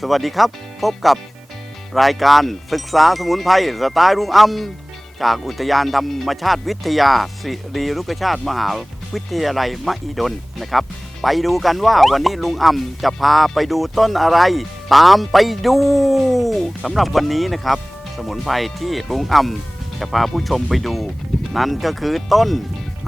สวัสดีครับ พบกับรายการศึกษาสมุนไพรสไตล์ลุงอำจากอุทยานธรรมชาติวิทยา สิริรุกชาติมหาวิทยาลัยมหิดลนะครับ ไปดูกันว่าวันนี้ลุงอำจะพาไปดูต้นอะไร ตามไปดูสำหรับวันนี้นะครับ สมุนไพรที่ลุงอำจะพาผู้ชมไปดู นั่นก็คือต้น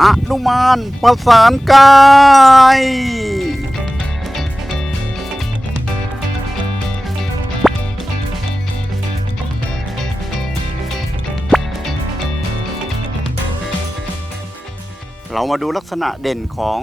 อนุมานประสานกาย เรามาดูลักษณะเด่นของ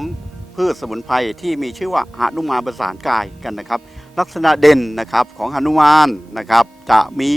พืชสมุนไพรที่มีชื่อว่าหนุมานประสานกายกันนะครับ ลักษณะเด่นนะครับของหนุมานนะครับ จะมี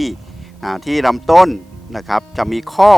ที่ลำต้นนะครับจะมีข้อ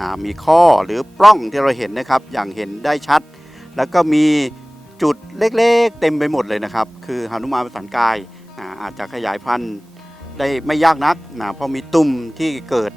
นะมีข้อหรือปล้องที่เราเห็นนะครับ อย่างเห็นได้ชัด แล้วก็มีจุดเล็กๆ เต็มไปหมดเลยนะครับ คือหนุมานประสานกายอาจจะขยายพันธุ์ได้ไม่ยากนักนะเพราะมีตุ่มที่เกิด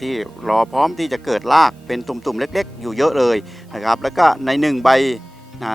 ที่รอพร้อมที่จะเกิดรากเป็นตุ่มๆเล็ก ๆ อยู่เยอะเลยนะครับ แล้วก็ในหนึ่งใบ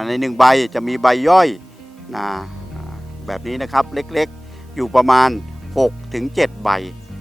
ในหนึ่งใบจะมีใบย่อยนะแบบนี้นะครับเล็กๆ อยู่ประมาณ6ถึง7ใบ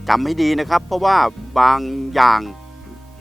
จำให้ดีนะครับ เพราะว่าบางอย่าง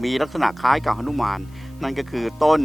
มีลักษณะคล้ายกับหนุมาน นั่นก็คือต้น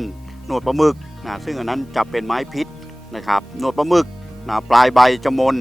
หนวดปลาหมึกนะซึ่งอันนั้นจะเป็นไม้พิษนะครับหนวดปลาหมึกนะปลายใบจะมน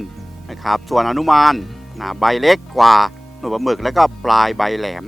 นะครับ ส่วนหนุมานนะใบเล็กกว่าหนวดปลาหมึกแล้วก็ปลายใบแหลม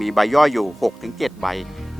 มีใบย่อยอยู่ 6-7 ใบ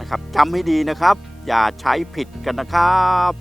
นะครับจำให้ดีนะครับ อย่าใช้ผิดกันนะครับ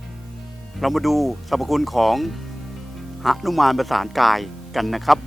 เรามาดูสรรพคุณของหนุมานประสานกายกันนะครับ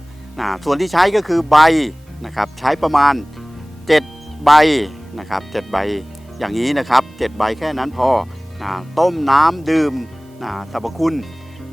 ส่วนที่ใช้ก็คือใบนะครับ ใช้ประมาณ 7 ใบนะครับ 7 ใบอย่างนี้นะครับ 7 ใบแค่นั้นพออาต้มน้ำดื่มสรรพคุณ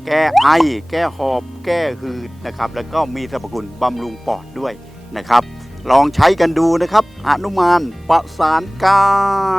แก้ไอ แก้หอบ แก้หืดนะครับ แล้วก็มีสรรพคุณบำรุงปอดด้วยนะครับ ลองใช้กันดูนะครับอนุมานประสานกา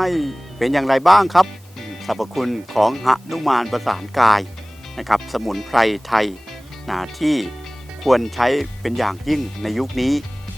ย เป็นอย่างไรบ้างครับสรรพคุณของหนุมานประสานกายนะครับ สมุนไพรไทยนะที่ควรใช้เป็นอย่างยิ่งในยุคนี้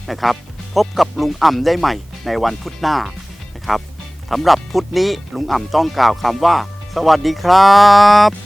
นะครับ พบกับลุงอ่ำได้ใหม่ในวันพุธหน้านะครับสำหรับพุธนี้ลุงอ่ำต้องกล่าวคำว่า สวัสดีครับ